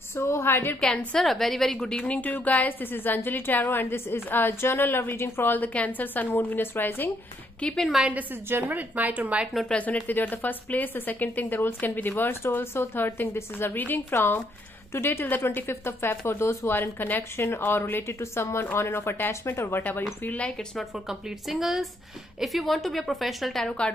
So, hi dear Cancer, a very very good evening to you guys. This is Anjali Tarot and this is a journal of reading for all the Cancer, Sun, Moon, Venus, Rising. Keep in mind this is general, it might or might not resonate with you at the first place. The second thing, the roles can be reversed also. Third thing, this is a reading from today till the 25th of Feb for those who are in connection or related to someone on and off attachment or whatever you feel like. It's not for complete singles. If you want to be a professional tarot card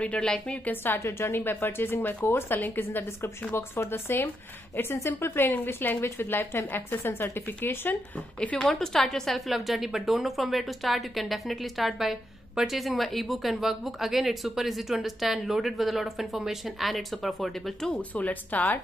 reader like me, you can start your journey by purchasing my course. The link is in the description box for the same. It's in simple plain English language with lifetime access and certification. If you want to start your self-love journey but don't know from where to start, you can definitely start by purchasing my ebook and workbook again it's super easy to understand loaded with a lot of information and it's super affordable too so let's start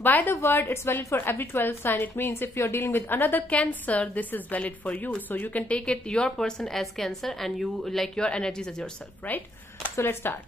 by the word it's valid for every 12 sign. It means if you're dealing with another cancer this is valid for you. So you can take it your person as cancer and you like your energies as yourself right? So let's start.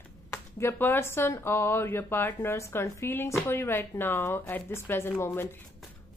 Your person or your partner's current feelings for you right now at this present moment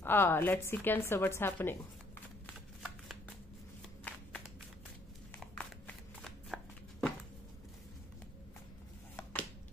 ah let's see cancer what's happening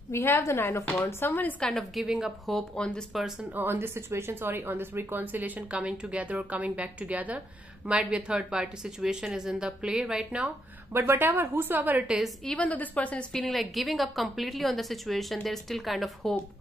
we have the nine of wands. Someone is kind of giving up hope on this person on this situation sorry on this reconciliation coming together or coming back together. Might be a third party situation is in the play right now. But whatever whosoever it is even though this person is feeling like giving up completely on the situation there's still kind of hope.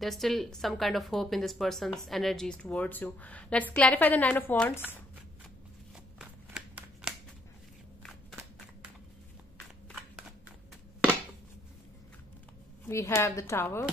There's still some kind of hope in this person's energies towards you. Let's clarify the nine of wands we have the tower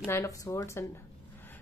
nine of swords and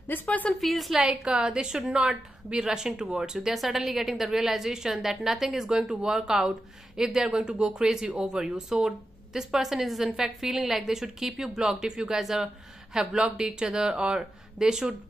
this person feels like uh, they should not be rushing towards you. They're suddenly getting the realization that nothing is going to work out if they're going to go crazy over you. So this person is in fact feeling like they should keep you blocked if you guys are have blocked each other or they should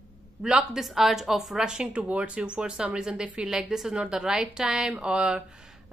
block this urge of rushing towards you for some reason. They feel like this is not the right time or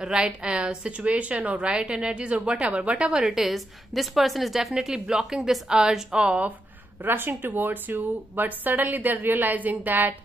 right uh, situation or right energies or whatever whatever it is this person is definitely blocking this urge of rushing towards you but suddenly they're realizing that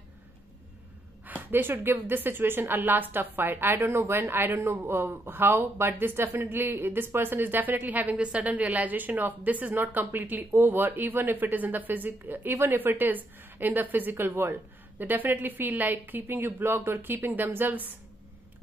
they should give this situation a last tough fight. I don't know when i don't know uh, how but this definitely this person is definitely having this sudden realization of this is not completely over even if it is in the physic even if it is in the physical world. They definitely feel like keeping you blocked or keeping themselves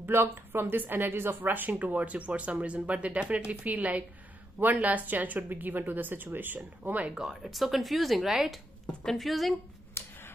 blocked from these energies of rushing towards you for some reason but they definitely feel like one last chance should be given to the situation. Oh my god. It's so confusing right? Confusing?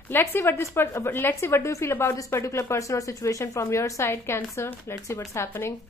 Let's see what this let's see what do you feel about this particular person or situation from your side cancer? Let's see what's happening.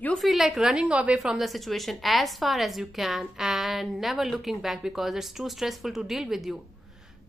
You feel like running away from the situation as far as you can and never looking back because it's too stressful to deal with you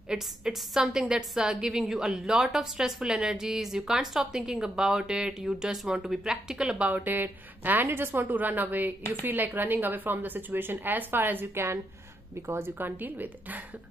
it's it's something that's uh, giving you a lot of stressful energies. You can't stop thinking about it. You just want to be practical about it. And you just want to run away. You feel like running away from the situation as far as you can because you can't deal with it.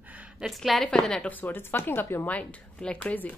Let's clarify the knight of swords. It's fucking up your mind like crazy.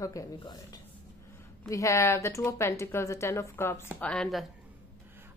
Okay we got it we have the two of pentacles the ten of cups and the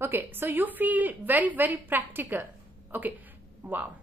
okay so you feel very very practical. Okay wow.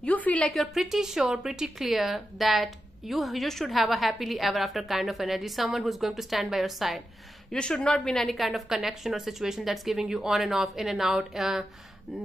You feel like you're pretty sure pretty clear that you you should have a happily ever after kind of energy someone who's going to stand by your side you should not be in any kind of connection or situation that's giving you on and off in and out uh,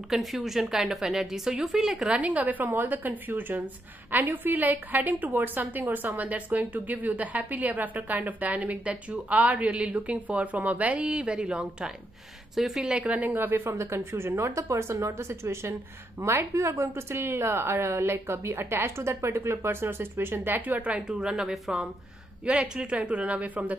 confusion kind of energy. So you feel like running away from all the confusions and you feel like heading towards something or someone that's going to give you the happily ever after kind of dynamic that you are really looking for from a very very long time. So you feel like running away from the confusion. Not the person not the situation. Might be you are going to still uh, uh, like uh, be attached to that particular person or situation that you are trying to run away from you're actually trying to run away from the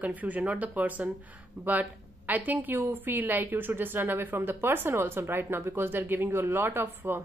confusion not the person but I think you feel like you should just run away from the person also right now because they're giving you a lot of uh,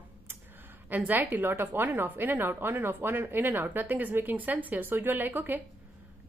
anxiety, a lot of on and off, in and out, on and off, on and in and out. Nothing is making sense here. So you're like, okay,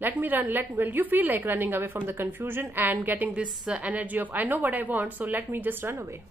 let me run. Let well, you feel like running away from the confusion and getting this uh, energy of I know what I want, so let me just run away.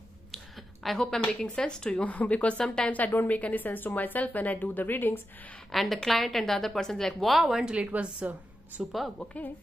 I hope I'm making sense to you because sometimes I don't make any sense to myself when I do the readings, and the client and the other person is like, wow, Anjali, it was uh, Superb. Okay.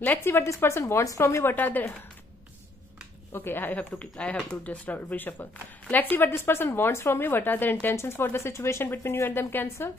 Let's see what this person wants from you. What are the okay i have to i have to just uh, reshuffle let's see what this person wants from you what are their intentions for the situation between you and them cancer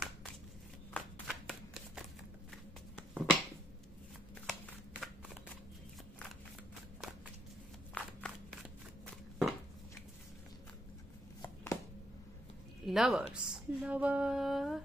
lovers lover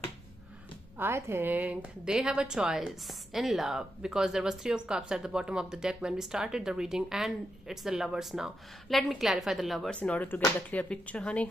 I think they have a choice in love because there was three of cups at the bottom of the deck when we started the reading and it's the lovers now. Let me clarify the lovers in order to get the clear picture, honey.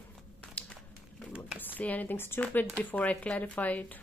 Don't want to say anything stupid before I clarify it.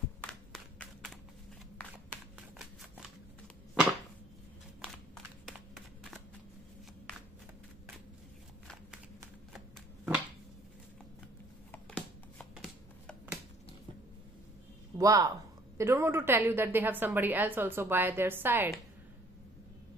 Wow. They don't want to tell you that they have somebody else also by their side.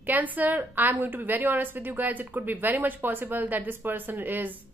Cancer, I'm going to be very honest with you guys. It could be very much possible that this person is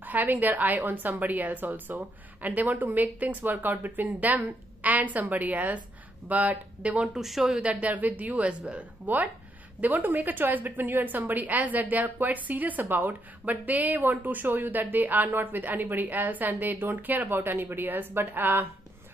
having their eye on somebody else also. And they want to make things work out between them and somebody else. But they want to show you that they're with you as well. What? they want to make a choice between you and somebody else that they are quite serious about but they want to show you that they are not with anybody else and they don't care about anybody else but uh,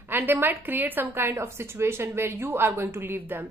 and they might create some kind of situation where you are going to leave them.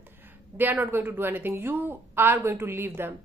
They are not going to do anything. You are going to leave them.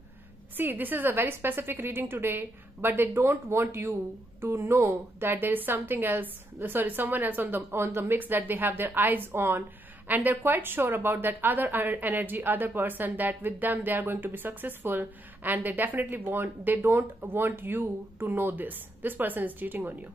See this is a very specific reading today but they don't want you to know that there is something else sorry someone else on the on the mix that they have their eyes on. And they're quite sure about that other energy other person that with them they are going to be successful. And they definitely want they don't want you to know this. This person is cheating on you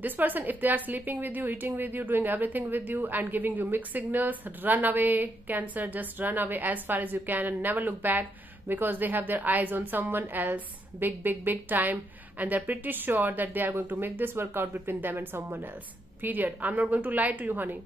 this person if they are sleeping with you eating with you doing everything with you and giving you mixed signals run away cancer just run away as far as you can and never look back because they have their eyes on someone else big big big time and they're pretty sure that they are going to make this work out between them and someone else. Period. I'm not going to lie to you honey.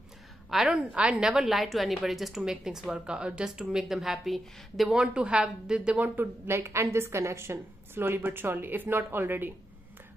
I don't I never lie to anybody just to make things work out or just to make them happy. They want to have they, they want to like end this connection slowly but surely if not already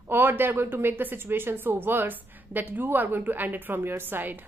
or they're going to make the situation so worse that you are going to end it from your side.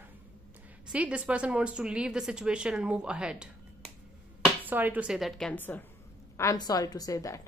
See this person wants to leave the situation and move ahead. Sorry to say that cancer. I'm sorry to say that.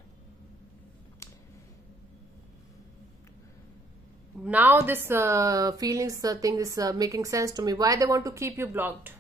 Now this uh, feelings uh, thing is uh, making sense to me. Why they want to keep you blocked?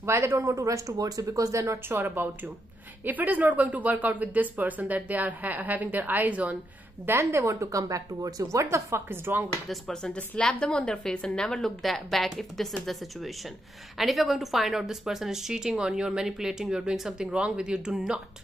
Why they don't want to rush towards you? Because they're not sure about you. If it is not going to work out with this person that they are ha having their eyes on then they want to come back towards you. What the fuck is wrong with this person? Just slap them on their face and never look back if this is the situation. And if you're going to find out this person is cheating on you or manipulating you or doing something wrong with you do not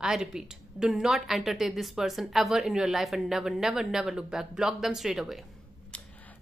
i repeat do not entertain this person ever in your life and never never never look back. Block them straight away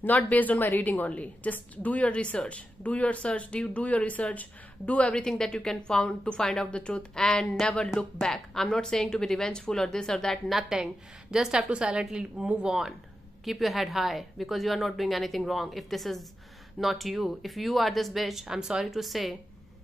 not based on my reading only. Just do your research. Do your search do you do your research. Do everything that you can found to find out the truth and never look back. I'm not saying to be revengeful or this or that nothing. Just have to silently move on. Keep your head high because you are not doing anything wrong. If this is not you if you are this bitch i'm sorry to say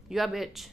you are bitch.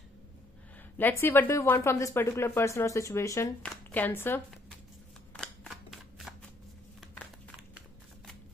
Let's see what do you want from this particular person or situation? Cancer?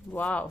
Wow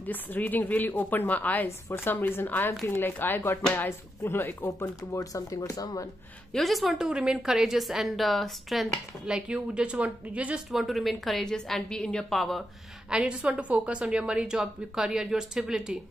this reading really opened my eyes. For some reason i am feeling like i got my eyes like open towards something or someone. You just want to remain courageous and uh, strength. Like you just want you just want to remain courageous and be in your power. And you just want to focus on your money job your career your stability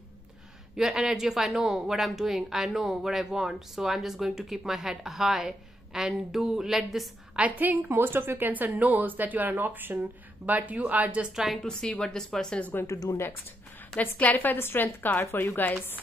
your energy if i know what i'm doing. I know what i want. So i'm just going to keep my head high and do let this i think most of you cancer knows that you are an option but you are just trying to see what this person is going to do next let's clarify the strength card for you guys.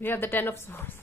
We have the ten of swords.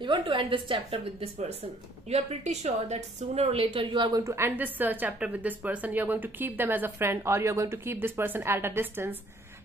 You want to end this chapter with this person. You are pretty sure that sooner or later you are going to end this uh, chapter with this person. You are going to keep them as a friend or you are going to keep this person at a distance.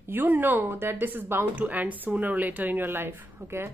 You know that this is bound to end sooner or later in your life okay?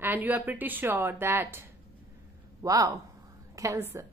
And you are pretty sure that wow cancer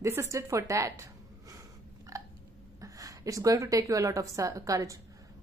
this is tit for tat it's going to take you a lot of courage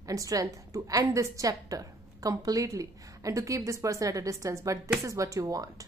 and strength to end this chapter completely and to keep this person at a distance but this is what you want.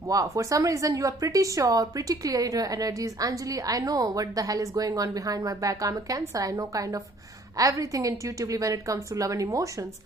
Wow for some reason you are pretty sure pretty clear in your energies. Anjali i know what the hell is going on behind my back. I'm a cancer. I know kind of everything intuitively when it comes to love and emotions.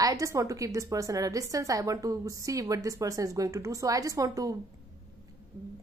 I just want to keep this person at a distance. I want to see what this person is going to do. So i just want to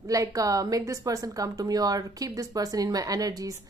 like uh, make this person come to me or keep this person in my energies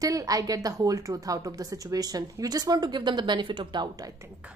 till i get the whole truth out of the situation. You just want to give them the benefit of doubt i think.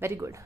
Very good.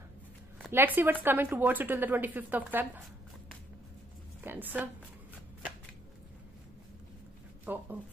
Let's see what's coming towards you till the 25th of feb. Cancer. Oh oh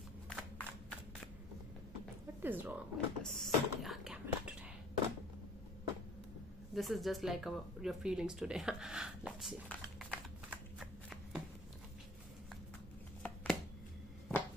what is wrong with this? Yeah camera today. This is just like our, your feelings today. Let's see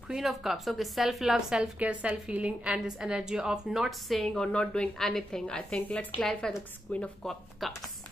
queen of cups. Okay self-love self-care self-healing and this energy of not saying or not doing anything. I think let's clarify the queen of cups.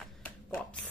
Cups.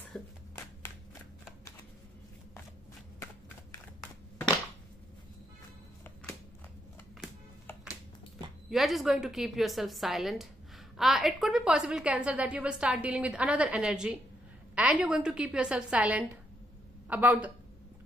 You are just going to keep yourself silent. Uh, it could be possible cancer that you will start dealing with another energy and you're going to keep yourself silent about the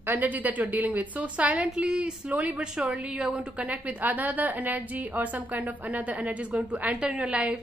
energy that you're dealing with so silently slowly but surely you are going to connect with another energy or some kind of another energy is going to enter in your life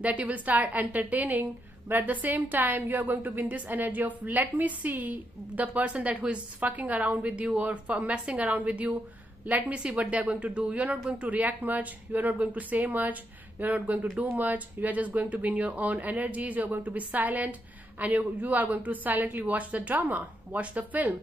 that you will start entertaining but at the same time you are going to be in this energy of let me see the person that who is fucking around with you or messing around with you let me see what they're going to do you're not going to react much you're not going to say much you're not going to do much you are just going to be in your own energies you're going to be silent and you, you are going to silently watch the drama watch the film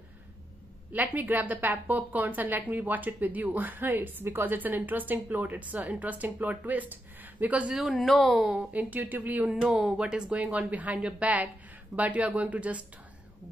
let me grab the popcorns and let me watch it with you. It's because it's an interesting plot. It's an interesting plot twist. Because you know intuitively you know what is going on behind your back but you are going to just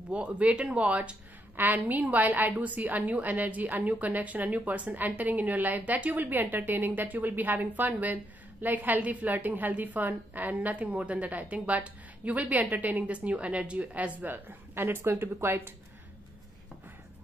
wait and watch. And meanwhile i do see a new energy a new connection a new person entering in your life that you will be entertaining that you will be having fun with like healthy flirting healthy fun and nothing more than that i think. But you will be entertaining this new energy as well. And it's going to be quite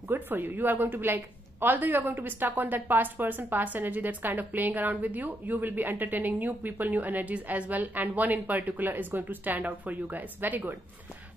good for you. You are going to be like although you are going to be stuck on that past person past energy that's kind of playing around with you you will be entertaining new people new energies as well and one in particular is going to stand out for you guys. Very good.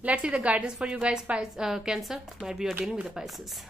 Let's see the guidance for you guys Pis uh, cancer. Might be you're dealing with the pisces.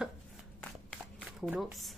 Who knows?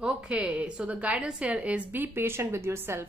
Okay so the guidance here is be patient with yourself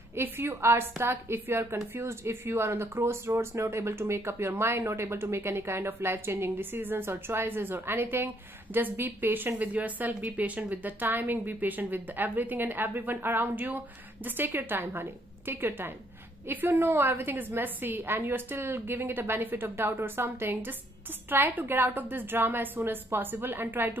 if you are stuck if you are confused if you are on the crossroads not able to make up your mind not able to make any kind of life-changing decisions or choices or anything just be patient with yourself be patient with the timing be patient with everything and everyone around you. Just take your time honey. Take your time. If you know everything is messy and you're still giving it a benefit of doubt or something just just try to get out of this drama as soon as possible and try to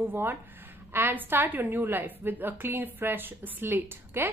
move on and start your new life with a clean fresh slate okay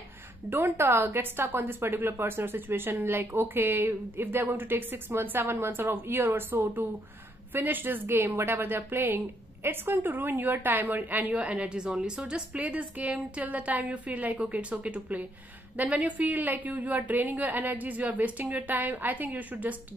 don't uh, get stuck on this particular person or situation like okay if they're going to take six months seven months or a year or so to finish this game whatever they're playing it's going to ruin your time or, and your energies only. So just play this game till the time you feel like okay it's okay to play. Then when you feel like you you are draining your energies you are wasting your time i think you should just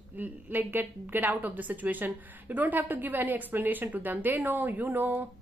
like get get out of the situation. You don't have to give any explanation to them. They know you know.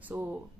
So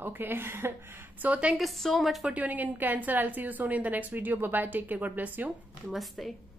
okay. So thank you so much for tuning in cancer. I'll see you soon in the next video. Bye bye take care. God bless you. Namaste